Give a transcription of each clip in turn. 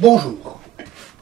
Bonjour,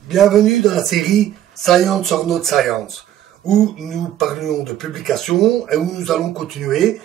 bienvenue dans la série Science or Not Science, où nous parlons de publications et où nous allons continuer.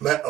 Mais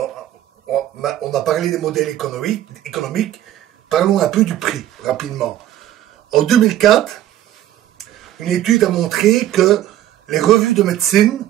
on a parlé des modèles économiques, économiques, parlons un peu du prix rapidement. En 2004, une étude a montré que les revues de médecine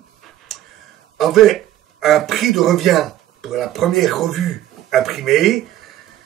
avaient un prix de revient pour la première revue imprimée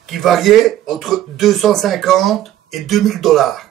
qui variait entre 250 et 2000 dollars,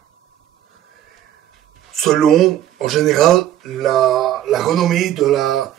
selon en général la, renommée de la,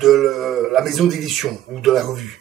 de la maison d'édition ou de la revue.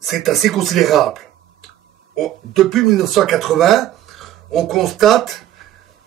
C'est assez considérable. Depuis 1980, on constate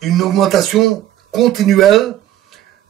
une augmentation continuelle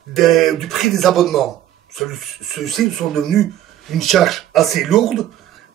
du prix des abonnements. Ceux-ci sont devenus une charge assez lourde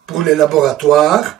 pour les laboratoires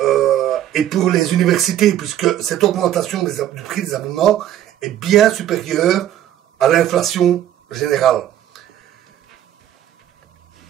euh, et pour les universités, puisque cette augmentation du prix des abonnements est bien supérieure à l'inflation générale.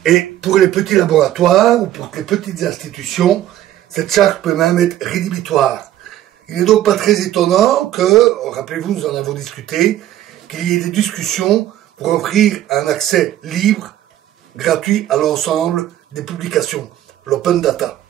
Et pour les petits laboratoires ou pour les petites institutions, cette charge peut même être rédhibitoire. Il n'est donc pas très étonnant que, rappelez-vous, nous en avons discuté, qu'il y ait des discussions pour offrir un accès libre, gratuit à l'ensemble des publications, l'open data,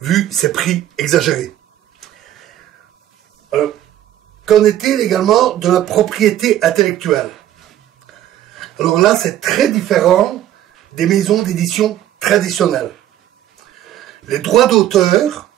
vu ses prix exagérés. Alors, qu'en est-il également de la propriété intellectuelle? Alors là, c'est très différent des maisons d'édition traditionnelles. Les droits d'auteur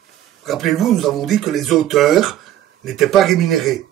Rappelez-vous, nous avons dit que les auteurs n'étaient pas rémunérés.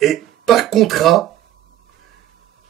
Et par contrat,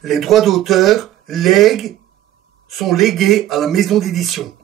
les droits d'auteur sont légués à la maison d'édition.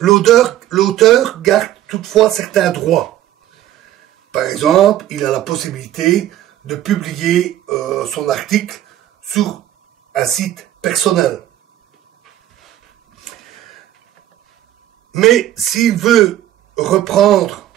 L'auteur garde toutefois certains droits. Par exemple, il a la possibilité de publier euh, son article sur un site personnel. Mais s'il veut reprendre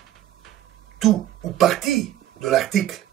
tout ou partie de l'article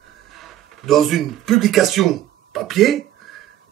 dans une publication papier,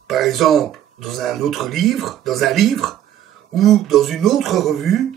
par exemple dans un autre livre, dans un livre ou dans une autre revue,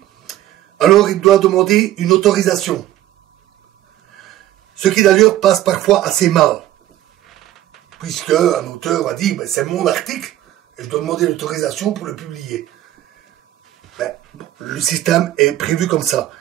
alors il doit demander une autorisation. Ce qui d'ailleurs passe parfois assez mal, puisque un auteur a dit c'est mon article et je dois demander l'autorisation pour le publier. Ben, le système est prévu comme ça.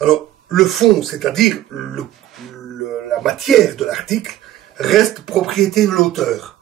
Alors, le fond, c'est-à-dire la matière de l'article, reste propriété de l'auteur,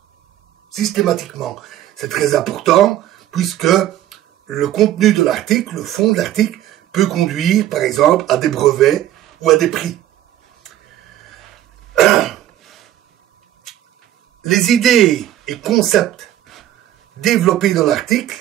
systématiquement. C'est très important, puisque le contenu de l'article, le fond de l'article, peut conduire, par exemple, à des brevets ou à des prix. Les idées et concepts développés dans l'article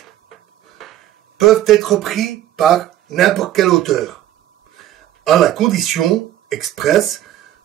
peuvent être pris par n'importe quel auteur, à la condition expresse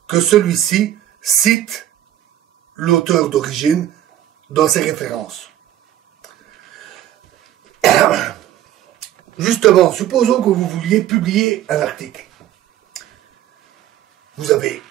que celui-ci cite l'auteur d'origine dans ses références. Justement, supposons que vous vouliez publier un article. Vous avez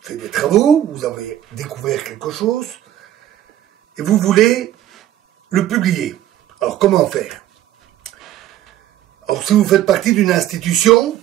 fait des travaux, vous avez découvert quelque chose, et vous voulez le publier. Alors comment faire? Alors, si vous faites partie d'une institution,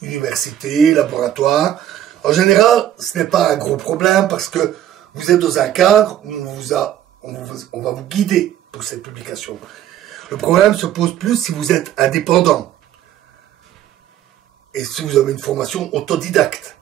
université, laboratoire, en général, ce n'est pas un gros problème parce que vous êtes dans un cadre où on, vous a, on, va vous guider pour cette publication. Le problème se pose plus si vous êtes indépendant et si vous avez une formation autodidacte.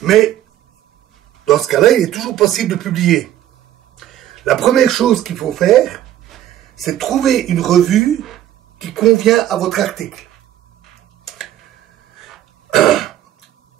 Mais dans ce cas-là, il est toujours possible de publier. La première chose qu'il faut faire, c'est trouver une revue qui convient à votre article.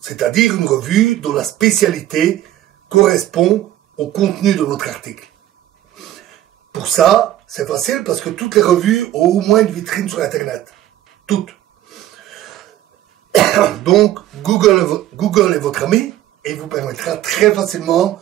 C'est-à-dire une revue dont la spécialité correspond au contenu de votre article. Pour ça, c'est facile parce que toutes les revues ont au moins une vitrine sur Internet. Toutes. Donc, Google, est votre ami et vous permettra très facilement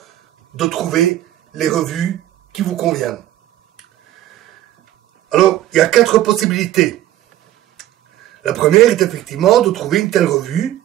de trouver les revues qui vous conviennent. Alors, il y a quatre possibilités. La première est effectivement de trouver une telle revue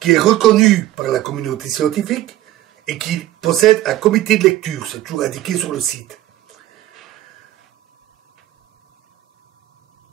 qui est reconnue par la communauté scientifique et qui possède un comité de lecture, c'est toujours indiqué sur le site.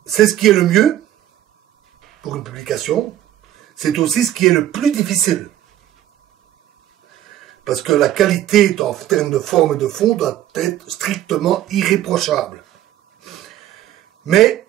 C'est ce qui est le mieux pour une publication. C'est aussi ce qui est le plus difficile. Parce que la qualité en termes de forme et de fond doit être strictement irréprochable. Mais,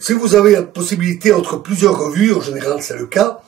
si vous avez la possibilité entre plusieurs revues, en général c'est le cas,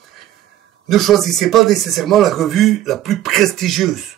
ne choisissez pas nécessairement la revue la plus prestigieuse.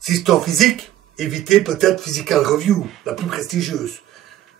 Si c'est en physique, évitez peut-être Physical Review, la plus prestigieuse.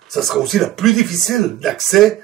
Ça sera aussi la plus difficile d'accès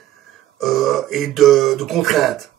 euh, et de, de contrainte.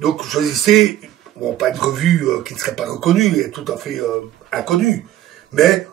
Donc choisissez, bon, pas une revue euh, qui ne serait pas reconnue et tout à fait euh, inconnue, mais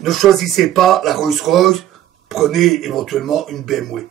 ne choisissez pas la Rolls-Royce, prenez éventuellement une BMW.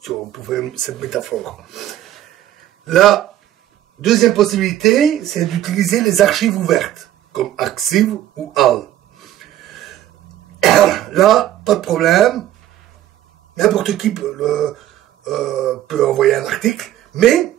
Si on pouvait cette métaphore. La deuxième possibilité, c'est d'utiliser les archives ouvertes, comme Arxiv ou AL. Là, pas de problème. N'importe qui peut, euh, peut, envoyer un article, mais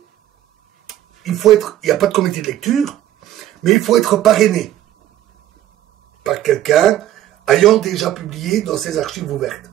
il faut être, il n'y a pas de comité de lecture, mais il faut être parrainé par quelqu'un ayant déjà publié dans ses archives ouvertes.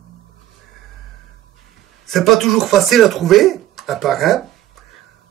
C'est pas toujours facile à trouver, un parrain,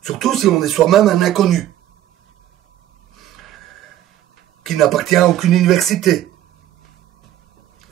surtout si on est soi-même un inconnu, qui n'appartient à aucune université.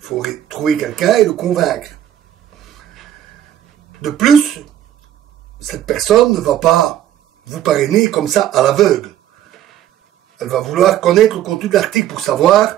Faut trouver quelqu'un et le convaincre. De plus, cette personne ne va pas vous parrainer comme ça à l'aveugle. Elle va vouloir connaître le contenu de l'article pour savoir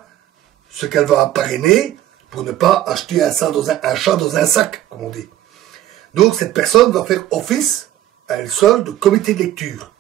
ce qu'elle va parrainer pour ne pas acheter un, un, chat dans un sac, comme on dit. Donc cette personne va faire office à elle seule de comité de lecture.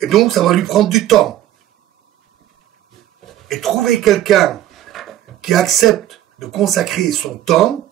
Et donc ça va lui prendre du temps. Et trouver quelqu'un qui accepte de consacrer son temps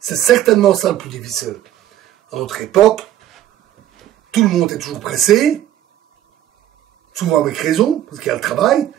c'est certainement ça le plus difficile. À notre époque, tout le monde est toujours pressé, souvent avec raison, parce qu'il y a le travail,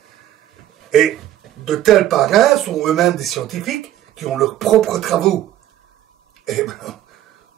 et de tels parrains sont eux-mêmes des scientifiques qui ont leurs propres travaux. Et ben,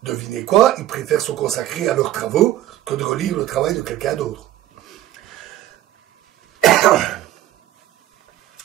devinez quoi, ils préfèrent se consacrer à leurs travaux que de relire le travail de quelqu'un d'autre.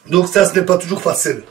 Donc ça, ce n'est pas toujours facile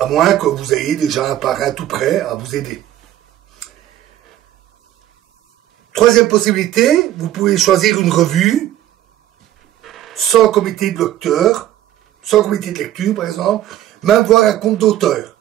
à moins que vous ayez déjà un parrain tout prêt à vous aider. Troisième possibilité, vous pouvez choisir une revue sans comité de lecteur, sans comité de lecture par exemple, même voir un compte d'auteur,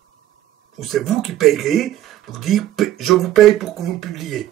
où c'est vous qui payerez pour dire je vous paye pour que vous publiez.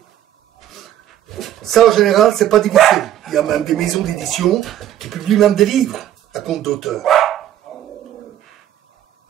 Ça en général c'est pas difficile. Il y a même des maisons d'édition qui publient même des livres à compte d'auteur.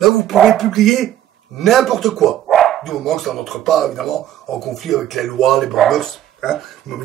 Là, vous pouvez publier n'importe quoi. Du moment que ça n'entre pas, évidemment, en conflit avec les lois, les bonnes mœurs. Hein. Vous,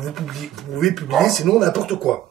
pouvez publier sinon n'importe quoi.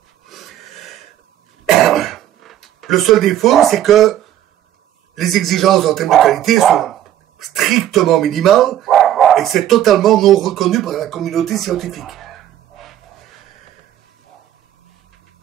Le seul défaut, c'est que les exigences en termes de qualité sont strictement minimales et que c'est totalement non reconnu par la communauté scientifique.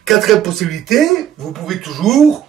Quatrième possibilité, vous pouvez toujours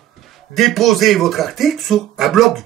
déposez votre article sur un blog,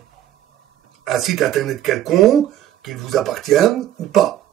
un site internet quelconque, qu'il vous appartienne ou pas,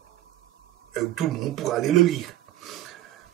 et tout le monde pourra aller le lire.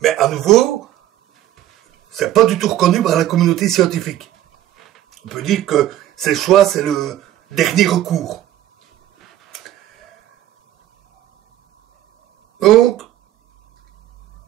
Mais à nouveau, c'est pas du tout reconnu par la communauté scientifique. On peut dire que ces choix, c'est le dernier recours. Donc,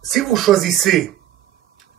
si vous choisissez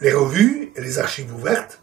les revues et les archives ouvertes,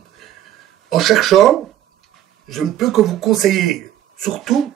en cherchant, je ne peux que vous conseiller, surtout,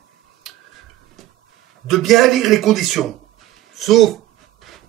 de bien lire les conditions. Sauf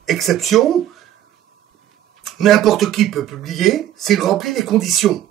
exception, n'importe qui peut publier s'il remplit les conditions.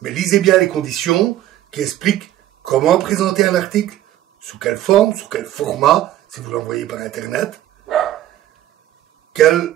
Mais lisez bien les conditions qui expliquent comment présenter un article, sous quelle forme, sous quel format, si vous l'envoyez par Internet, quelle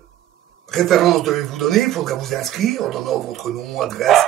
référence devez-vous donner, il faudra vous inscrire en donnant votre nom, adresse,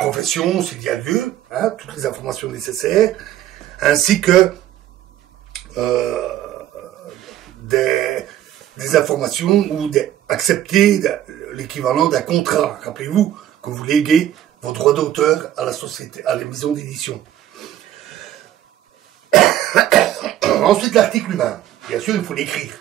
profession, s'il y a lieu, hein, toutes les informations nécessaires, ainsi que euh, des, informations ou accepter l'équivalent d'un contrat. Rappelez-vous que vous léguez vos droits d'auteur à la société, à la maison d'édition. Ensuite, l'article humain. Bien sûr, il faut l'écrire.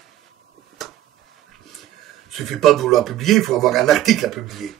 Il ne suffit pas de vouloir publier, il faut avoir un article à publier.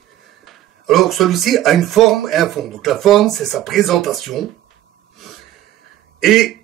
Alors celui-ci a une forme et un fond. Donc la forme, c'est sa présentation. Et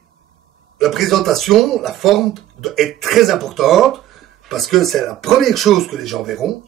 la présentation, la forme est très importante parce que c'est la première chose que les gens verront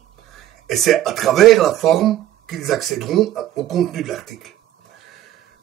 et c'est à travers la forme qu'ils accéderont au contenu de l'article.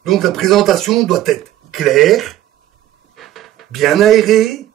Donc la présentation doit être claire, bien aérée,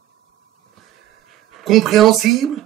compréhensible,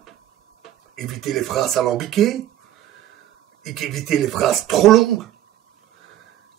éviter les phrases alambiquées, et éviter les phrases trop longues.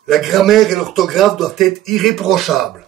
La grammaire et l'orthographe doivent être irréprochables.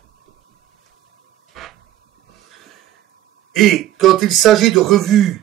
Et quand il s'agit de revues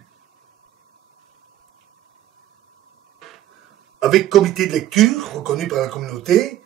avec comité de lecture reconnu par la communauté,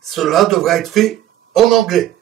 cela devra être fait en anglais.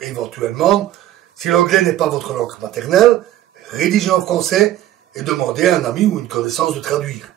éventuellement, si l'anglais n'est pas votre langue maternelle, rédigez en français et demandez à un ami ou une connaissance de traduire.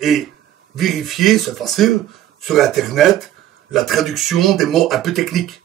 Et vérifiez, c'est facile, sur Internet, la traduction des mots un peu techniques.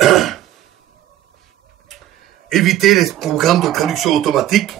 Évitez les programmes de traduction automatique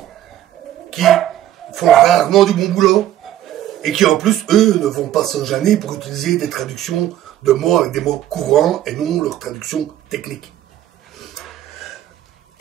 qui font rarement du bon boulot et qui en plus, eux, ne vont pas s'en gêner pour utiliser des traductions de mots avec des mots courants et non leurs traductions techniques.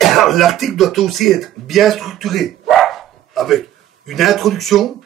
L'article doit aussi être bien structuré, avec une introduction,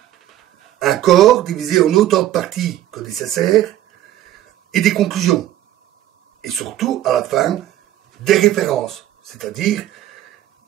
un corps divisé en autant de parties que nécessaire, et des conclusions. Et surtout, à la fin, des références, c'est-à-dire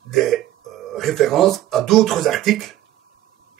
des euh, références à d'autres articles,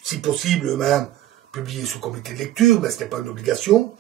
si possible même publiés sous comité de lecture, mais ce n'est pas une obligation,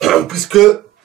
puisque,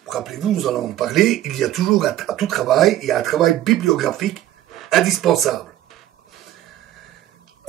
rappelez-vous, nous en avons parlé, il y a toujours à, tout travail, il y a un travail bibliographique indispensable.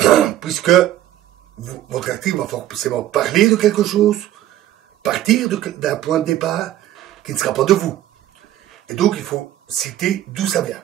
puisque votre article va forcément parler de quelque chose, partir d'un point de départ qui ne sera pas de vous. Et donc il faut citer d'où ça vient.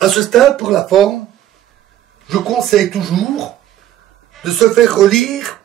À ce stade, pour la forme, je conseille toujours de se faire relire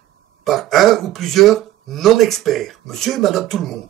par un ou plusieurs non-experts, monsieur et madame tout le monde.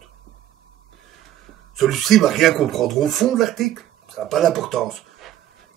Celui-ci va rien comprendre au fond de l'article, ça n'a pas d'importance.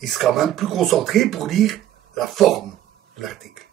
Il sera même plus concentré pour lire la forme de l'article.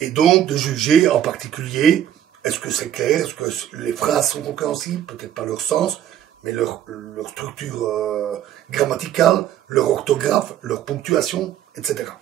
Et donc de juger en particulier, est-ce que c'est clair, est-ce que les phrases sont compréhensibles, peut-être pas leur sens, mais leur, structure euh, grammaticale, leur orthographe, leur ponctuation, etc.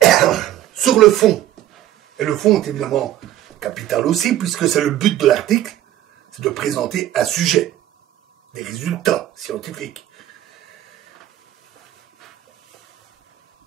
Sur le fond, et le fond est évidemment capital aussi, puisque c'est le but de l'article, c'est de présenter un sujet, des résultats scientifiques.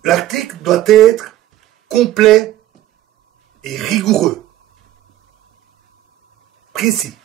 L'article doit être complet et rigoureux, précis,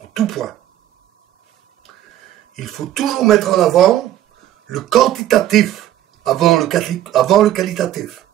en tout point. Il faut toujours mettre en avant le quantitatif avant le, qualitatif.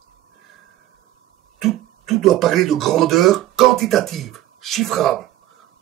Tout doit parler de grandeur quantitative, chiffrable.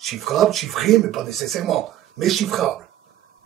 Chiffrable, chiffré, mais pas nécessairement, mais chiffrable.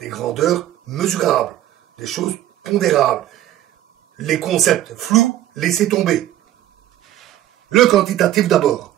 Des grandeurs mesurables, des choses pondérables. Les concepts flous, laissez tomber. Le quantitatif d'abord.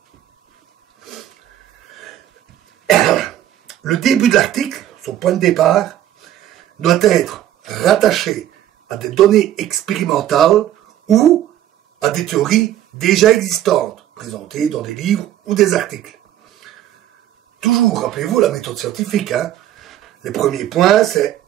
Le début de l'article, son point de départ, doit être rattaché à des données expérimentales ou à des théories déjà existantes, présentées dans des livres ou des articles. Toujours, rappelez-vous la méthode scientifique. Hein. Les premiers points, c'est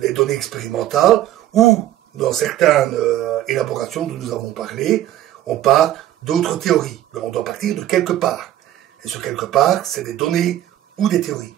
les données expérimentales ou, dans certaines euh, élaborations dont nous avons parlé, on part d'autres théories. Mais on doit partir de quelque part. Et ce quelque part, c'est des données ou des théories.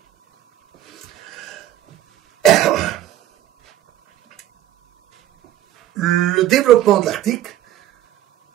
Le développement de l'article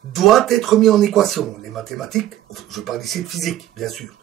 doit être mis en équation. Les mathématiques, je parle ici de physique, bien sûr.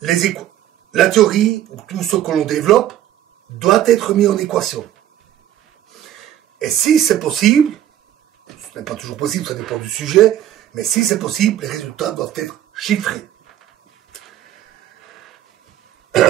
Les la théorie, ou tout ce que l'on développe, doit être mis en équation. Et si c'est possible, ce n'est pas toujours possible, ça dépend du sujet, mais si c'est possible, les résultats doivent être chiffrés.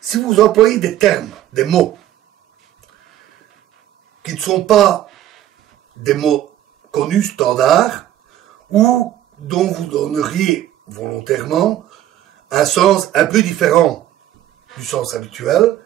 si vous employez des termes, des mots, qui ne sont pas des mots connus standards, ou dont vous donneriez volontairement un sens un peu différent du sens habituel,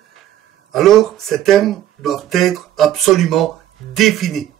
alors ces termes doivent être absolument définis.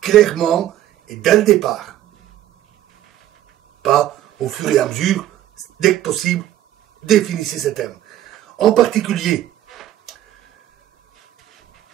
clairement et dès le départ. Pas au fur et à mesure, dès que possible, définissez ces termes. En particulier,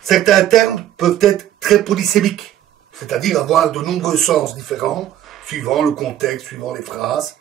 certains termes peuvent être très polysémiques, c'est-à-dire avoir de nombreux sens différents, suivant le contexte, suivant les phrases.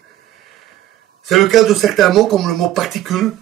C'est le cas de certains mots comme le mot particule.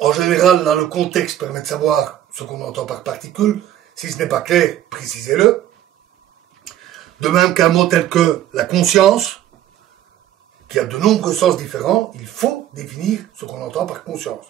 En général, dans le contexte permet de savoir ce qu'on entend par particule. Si ce n'est pas clair, précisez-le. De même qu'un mot tel que la conscience, qui a de nombreux sens différents, il faut définir ce qu'on entend par conscience.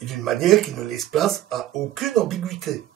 Et d'une manière qui ne laisse place à aucune ambiguïté.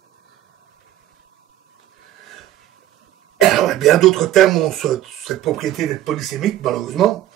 Bien d'autres termes ont cette propriété d'être polysémique, malheureusement.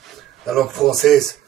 La langue française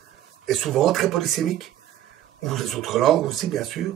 est souvent très polysémique, ou les autres langues aussi, bien sûr.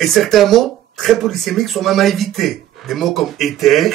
Et certains mots très polysémiques sont même à éviter. Des mots comme éther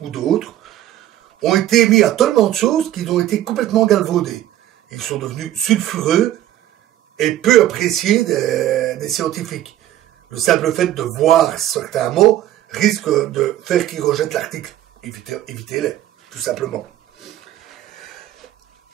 ou d'autres ont été mis à tellement de choses qu'ils ont été complètement galvaudés. Ils sont devenus sulfureux et peu appréciés des, scientifiques. Le simple fait de voir certains mots risque de faire qu'ils rejettent l'article. Évitez-les, tout simplement.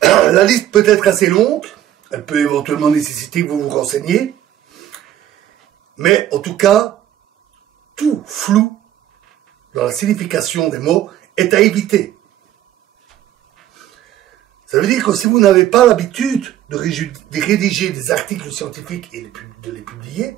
La liste peut être assez longue, elle peut éventuellement nécessiter que vous vous renseigniez, mais en tout cas, tout flou dans la signification des mots est à éviter. Ça veut dire que si vous n'avez pas l'habitude de rédiger des articles scientifiques et de les publier,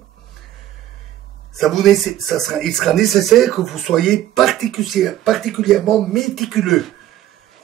ça vous, il sera nécessaire que vous soyez particulièrement méticuleux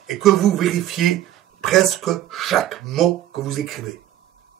et que vous vérifiez presque chaque mot que vous écrivez,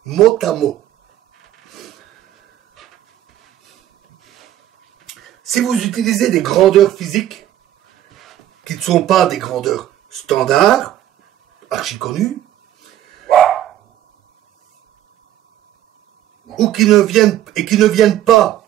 mot à mot. Si vous utilisez des grandeurs physiques qui ne sont pas des grandeurs standards, archi connues, ou qui ne viennent, et qui ne viennent pas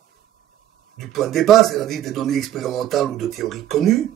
point de départ, c'est-à-dire des données expérimentales ou de théories connues,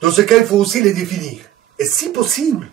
dans ce cas, il faut aussi les définir. Et si possible,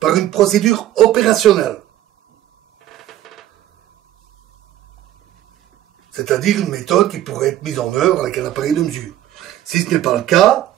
par une procédure opérationnelle. C'est-à-dire une méthode qui pourrait être mise en œuvre avec un appareil de mesure. Si ce n'est pas le cas,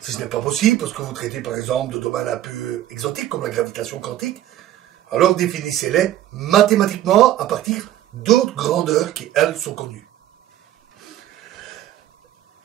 si ce n'est pas possible, parce que vous traitez par exemple de domaines un peu exotiques comme la gravitation quantique, alors définissez-les mathématiquement à partir d'autres grandeurs qui, elles, sont connues.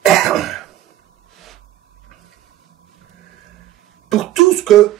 Pour tout ce que,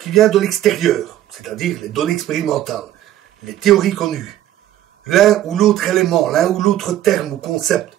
qui vient de l'extérieur, c'est-à-dire les données expérimentales, les théories connues, l'un ou l'autre élément, l'un ou l'autre terme ou concept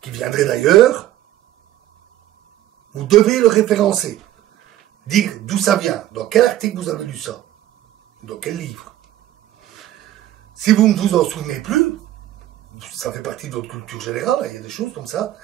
qui viendrait d'ailleurs, vous devez le référencer. Dire d'où ça vient, dans quel article vous avez lu ça, dans quel livre. Si vous ne vous en souvenez plus, ça fait partie de votre culture générale, il y a des choses comme ça,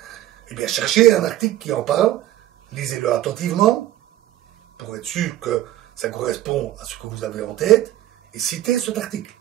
eh bien cherchez un article qui en parle, lisez-le attentivement, pour être sûr que ça correspond à ce que vous avez en tête, et citez cet article.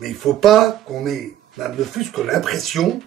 Mais il ne faut pas qu'on ait, même ne fût que l'impression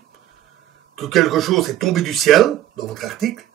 que quelque chose est tombé du ciel, dans votre article,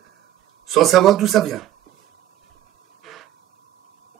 sans savoir d'où ça vient.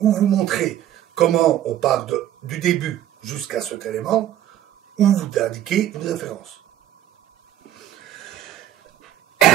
Ou vous montrez comment on part du début jusqu'à cet élément, ou vous indiquez une référence.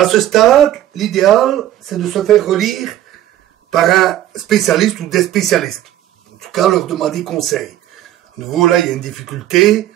À ce stade, l'idéal, c'est de se faire relire par un spécialiste ou des spécialistes. En tout cas, leur demander conseil. À nouveau, là, il y a une difficulté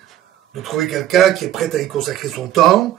de trouver quelqu'un qui est prêt à y consacrer son temps.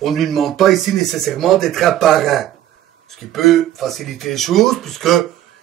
On ne lui demande pas ici nécessairement d'être un parrain, ce qui peut faciliter les choses, puisque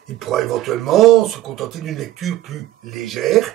il pourra éventuellement se contenter d'une lecture plus légère.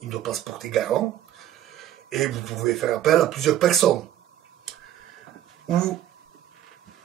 Il ne doit pas se porter garant. Et vous pouvez faire appel à plusieurs personnes. Ou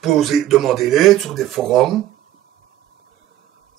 poser, demander l'aide sur des forums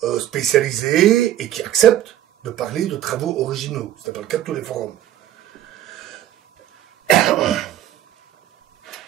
euh, spécialisés et qui acceptent de parler de travaux originaux. Ce n'est pas le cas de tous les forums.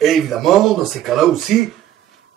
Et évidemment, dans ces cas-là aussi,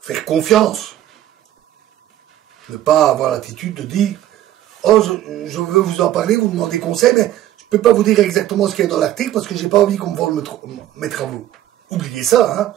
faire confiance. Ne pas avoir l'attitude de dire Oh, je, veux vous en parler, vous demandez conseil, mais je ne peux pas vous dire exactement ce qu'il y a dans l'article parce que j'ai pas envie qu'on me vole mes travaux. Oubliez ça, hein.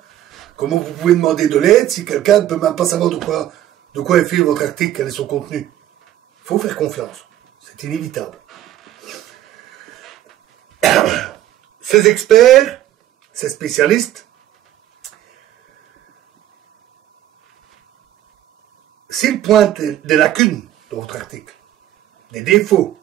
Comment vous pouvez demander de l'aide si quelqu'un ne peut même pas savoir de quoi, de quoi est fait votre article, quel est son contenu Il faut faire confiance. C'est inévitable. ces experts, ces spécialistes, s'ils pointent des lacunes dans votre article, des défauts,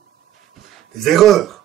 des erreurs,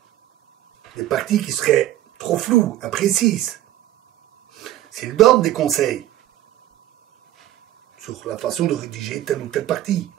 des parties qui seraient trop floues, imprécises, s'ils donnent des conseils sur la façon de rédiger telle ou telle partie,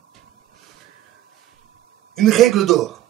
une règle d'or.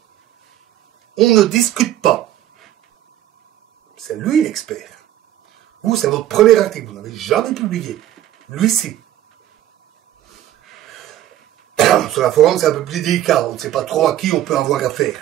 On ne discute pas. C'est lui l'expert. Vous, c'est votre premier article, vous n'avez jamais publié. Lui, si. Sur la forum, c'est un peu plus délicat. On ne sait pas trop à qui on peut avoir affaire.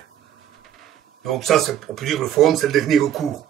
Donc ça, on peut dire que le forum, c'est le dernier recours.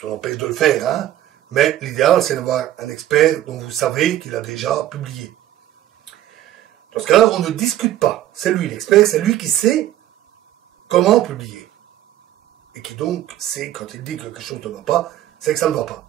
Ça empêche de le faire, hein. Mais l'idéal, c'est d'avoir un expert dont vous savez qu'il a déjà publié. Dans ce cas-là, on ne discute pas. C'est lui l'expert, c'est lui qui sait comment publier. Et qui donc sait, quand il dit que quelque chose ne va pas, c'est que ça ne va pas.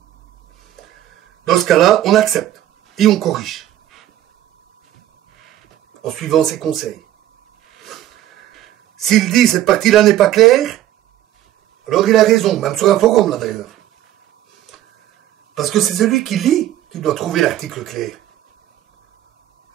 Dans ce cas-là, on accepte et on corrige. En suivant ses conseils. S'il dit cette partie-là n'est pas claire, alors il a raison, même sur un forum là d'ailleurs. Parce que c'est celui qui lit qui doit trouver l'article clair.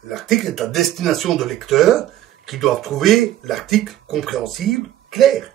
L'article est à destination de lecteurs qui doivent trouver l'article compréhensible, clair.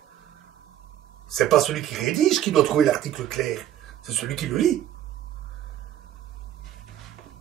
C'est pas celui qui rédige qui doit trouver l'article clair, c'est celui qui le lit.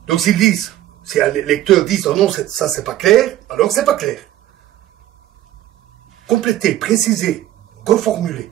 Donc s'ils disent, si un lecteur dit oh non, ça c'est pas clair, alors c'est pas clair. Compléter, préciser, reformuler.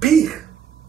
Pire,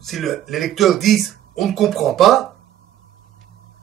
si les lecteurs disent on ne comprend pas,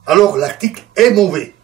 alors l'article est mauvais.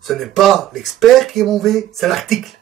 Ce n'est pas l'expert qui est mauvais, c'est l'article.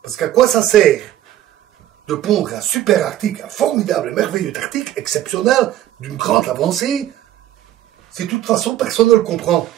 Parce qu'à quoi ça sert? De pondre un super article, un formidable merveilleux article, exceptionnel, d'une grande avancée, si de toute façon personne ne le comprend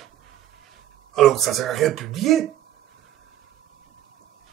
Alors ça ne sert à rien de publier.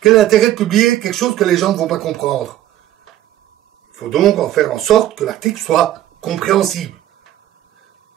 Quel intérêt de publier quelque chose que les gens ne vont pas comprendre? Il faut donc en faire en sorte que l'article soit compréhensible.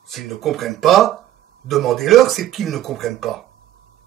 S'ils ne comprennent pas, demandez-leur c'est qu'ils ne comprennent pas.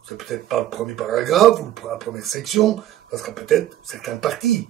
C'est peut-être pas le premier paragraphe ou la première section, ça sera peut-être certaines parties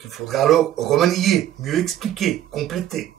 qu'il faudra alors remanier, mieux expliquer, compléter.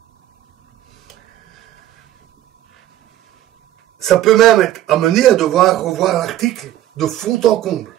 Ça peut même être amené à devoir revoir l'article de fond en comble,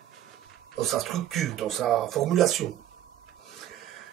dans sa structure, dans sa formulation.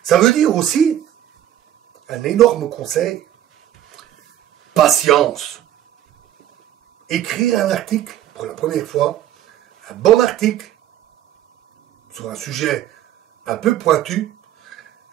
Ça veut dire aussi un énorme conseil. Patience. Écrire un article pour la première fois, un bon article sur un sujet un peu pointu,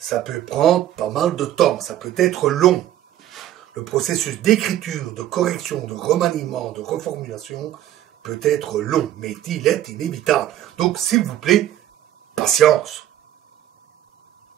ça peut prendre pas mal de temps, ça peut être long. Le processus d'écriture, de correction, de remaniement, de reformulation peut être long, mais il est inévitable. Donc, s'il vous plaît, patience.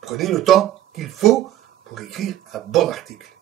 Prenez le temps qu'il faut pour écrire un bon article.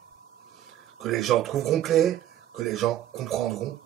Que les gens trouveront clair, que les gens comprendront,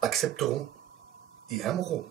accepteront et aimeront.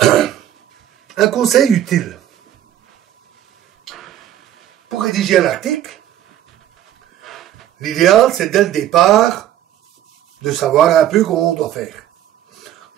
Un conseil utile. Rédiger un article, l'idéal, c'est dès le départ de savoir un peu comment on doit faire.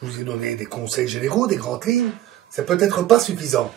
Je vous ai donné des conseils généraux, des grandes lignes, c'est peut-être pas suffisant.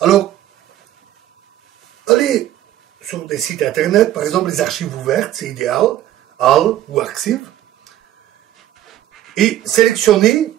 Alors, Allez sur des sites internet, par exemple les archives ouvertes, c'est idéal, AL ou Arxiv, et sélectionnez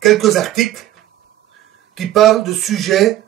quelques articles qui parlent de sujets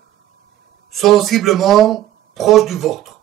sensiblement proches du vôtre,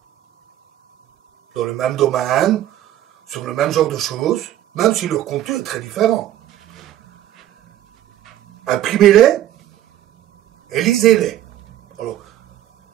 dans le même domaine, sur le même genre de choses, même si leur contenu est très différent. Imprimez-les et lisez-les. Alors,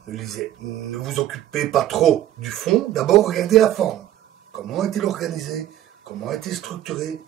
ne vous occupez pas trop du fond, d'abord regardez la forme. Comment est-il organisé? Comment est-il structuré?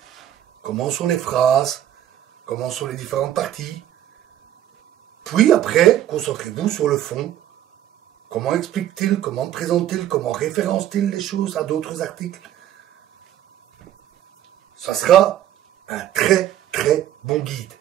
Comment sont les phrases? Comment sont les différentes parties? Puis après, concentrez-vous sur le fond. Comment explique-t-il Comment présente-t-il Comment référence-t-il les choses à d'autres articles? Ça sera un très très bon guide.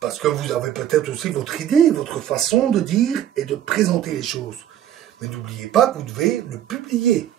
Parce que vous avez peut-être aussi votre idée, votre façon de dire et de présenter les choses. Mais n'oubliez pas que vous devez le publier.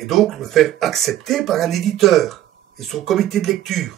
Et donc le faire accepter par un éditeur et son comité de lecture.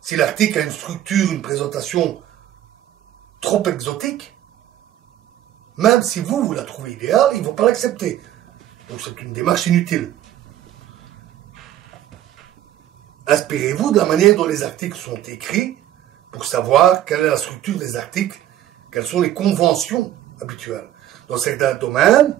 si l'article a une structure, une présentation trop exotique, même si vous, vous la trouvez idéale, ils ne vont pas l'accepter. Donc c'est une démarche inutile. Inspirez-vous de la manière dont les articles sont écrits pour savoir quelle est la structure des articles, quelles sont les conventions habituelles. Dans certains domaines,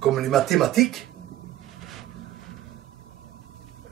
comme les mathématiques,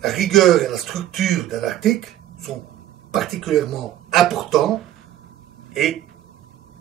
la rigueur et la structure d'un article sont particulièrement importants et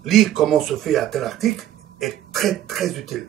lire comment se fait un tel article est très très utile.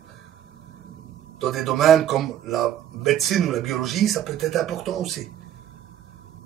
Dans des domaines comme la médecine ou la biologie, ça peut être important aussi.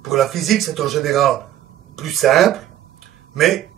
Pour la physique, c'est en général plus simple, mais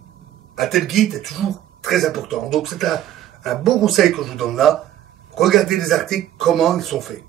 un tel guide est toujours très important. Donc c'est un, bon conseil que je vous donne là. Regardez les articles, comment ils sont faits.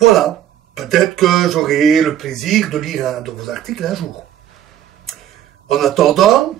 Voilà, peut-être que j'aurai le plaisir de lire un de vos articles un jour. En attendant,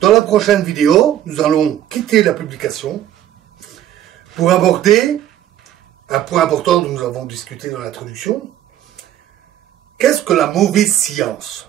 dans la prochaine vidéo, nous allons quitter la publication pour aborder un point important dont nous avons discuté dans l'introduction. Qu'est-ce que la mauvaise science?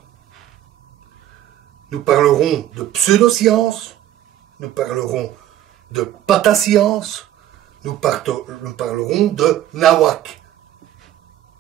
Nous parlerons de pseudoscience, nous parlerons de patascience, nous, nous parlerons de nawak,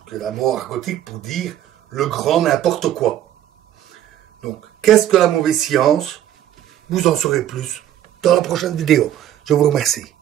qui est la mot argotique pour dire le grand n'importe quoi. Donc, qu'est-ce que la mauvaise science? Vous en saurez plus dans la prochaine vidéo. Je vous remercie.